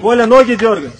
Коля, ноги дергай.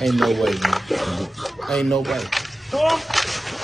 Ain't no way, man. Ain't no way.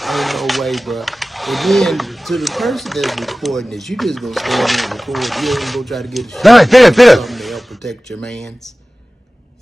Ain't no way, bro. And then to the person that's recording this, you just gonna stand there and record. You ain't gonna try to get a shot Давай, вперед, вперед! something to help protect your mans.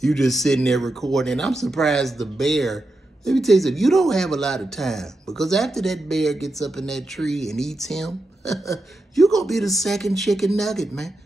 You just sitting there recording. I'm surprised the bear. Let me tell you something. You don't have a lot of time because after that bear gets up in that tree and eats him, you're gonna be the second chicken nugget, man.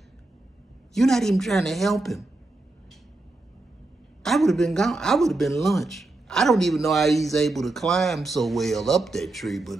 You're not even trying to help him. I would have been gone. I would have been lunch. I don't even know how he's able to climb so well up that tree, but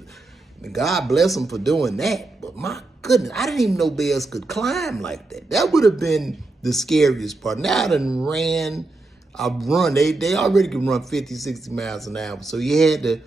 God bless him for doing that. But my goodness, I didn't even know bears could climb like that. That would have been the scariest part. Now I done ran, I run. They they already can run 50, 60 miles an hour. So you had to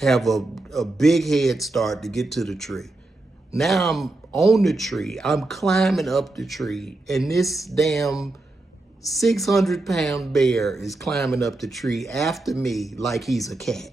have a, a big head start to get to the tree. Now I'm on the tree. I'm climbing up the tree, and this damn 600 pound bear is climbing up the tree after me like he's a cat.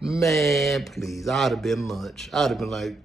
Man, please. I'd have been lunch. I'd have been like,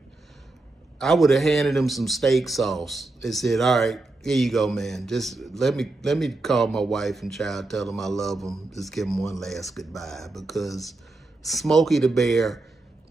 I would have handed him some steak sauce and said, all right, here you go, man. Just let me let me call my wife and child, tell them I love them. Just give them one last goodbye because Smokey the Bear,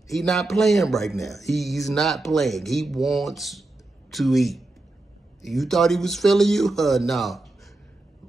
he not playing right now. He, he's not playing. He wants to eat. You thought he was filling you? Uh, no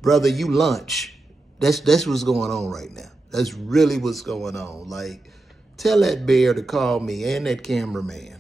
brother, you lunch. That's that's what's going on right now. That's really what's going on. Like, tell that bear to call me and that cameraman.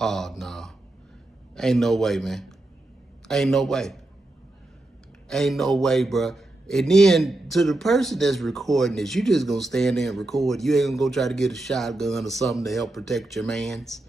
Oh no. Ain't no way, man. Ain't no way. Ain't no way, bro. And then to the person that's recording this, you just gonna stand there and record. You ain't gonna go try to get a shotgun or something to help protect your mans.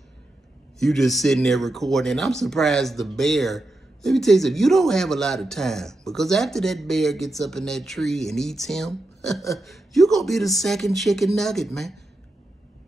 You just sitting there recording. And I'm surprised the bear. Let me tell you something. You don't have a lot of time because after that bear gets up in that tree and eats him, you're gonna be the second chicken nugget, man.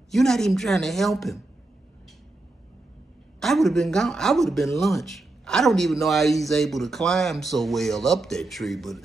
You're not even trying to help him. I would have been gone. I would have been lunch. I don't even know how he's able to climb so well up that tree, but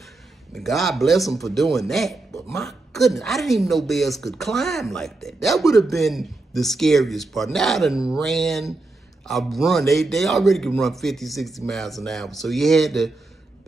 God bless him for doing that. But my goodness, I didn't even know bears could climb like that. That would have been the scariest part. Now I done ran, I run. They they already can run 50, 60 miles an hour. So you had to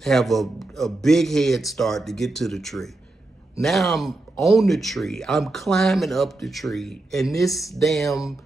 have a, a big head start to get to the tree. Now I'm on the tree. I'm climbing up the tree. And this damn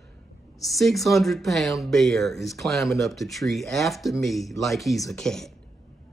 600 pound bear is climbing up the tree after me like he's a cat.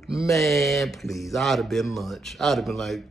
Man, please. I'd have been lunch. I'd have been like,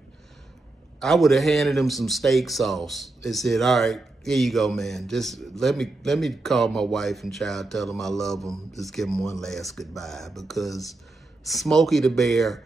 I would have handed him some steak sauce and said, all right, here you go, man. Just let me let me call my wife and child, tell them I love them. Just give them one last goodbye because Smokey the Bear,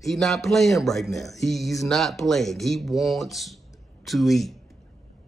he not playing right now. He, he's not playing. He wants to eat.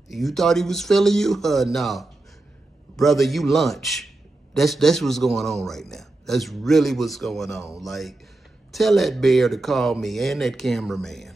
You thought he was feeling you? Uh, no. Brother, you lunch. That's that's what's going on right now. That's really what's going on. Like, tell that bear to call me and that cameraman.